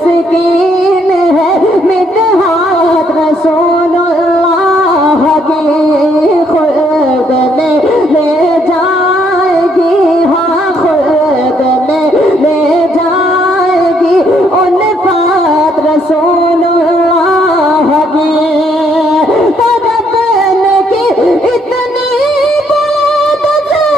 तस्कीन है मिटहात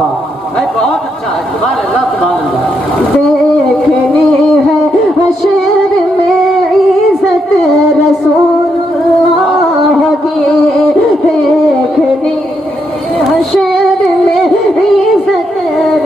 भाई, बहुत अच्छा में रसूलुल्लाह की। देखनी में इज़्ज़त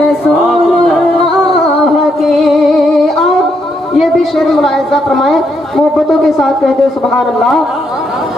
रसूलुल्लाह की। ये भी शेर मुलायजा फरमाए, मोहब्बतों के साथ कहते सुबहान अल्लाह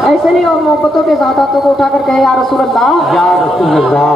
ऐसे नहीं और मोहब्बतों के हाथों को उठाकर कहे या रसूल अल्लाह या रसूल अल्लाह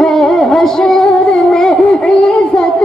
है हशर में इज़्ज़त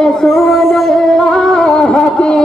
रसूलुल्लाह की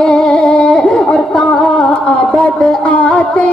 और ताबत आते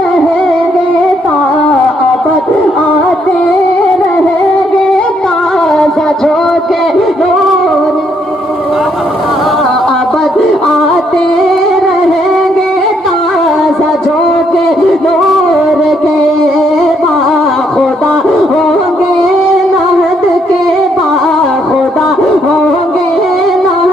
रहेंगे ताबत आते रहेंगे ताज़ा झोंके नूर अबद आते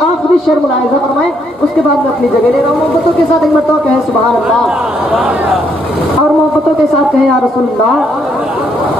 आखिरी शेर मुलायजा फरमाए। उसके बाद मैं अपनी जगह ले रहा हूँ, मोहब्बतों के साथ एक मरतबा कहे सुबह अल्लाह और मोहब्बतों के साथ कहे यार रसूलुल्लाह,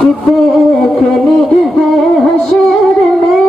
कि देखनी है हशर में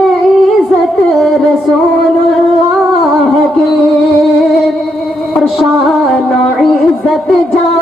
इज़्ज़त रसूलुल्लाह की। और शान इज़्ज़त जाहो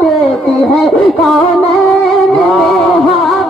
बटती है, कौन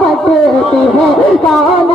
बटती है, कौन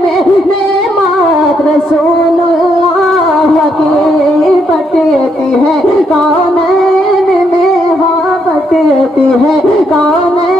में मात्र सुन की बटती है, कौन में हाँ है कानैन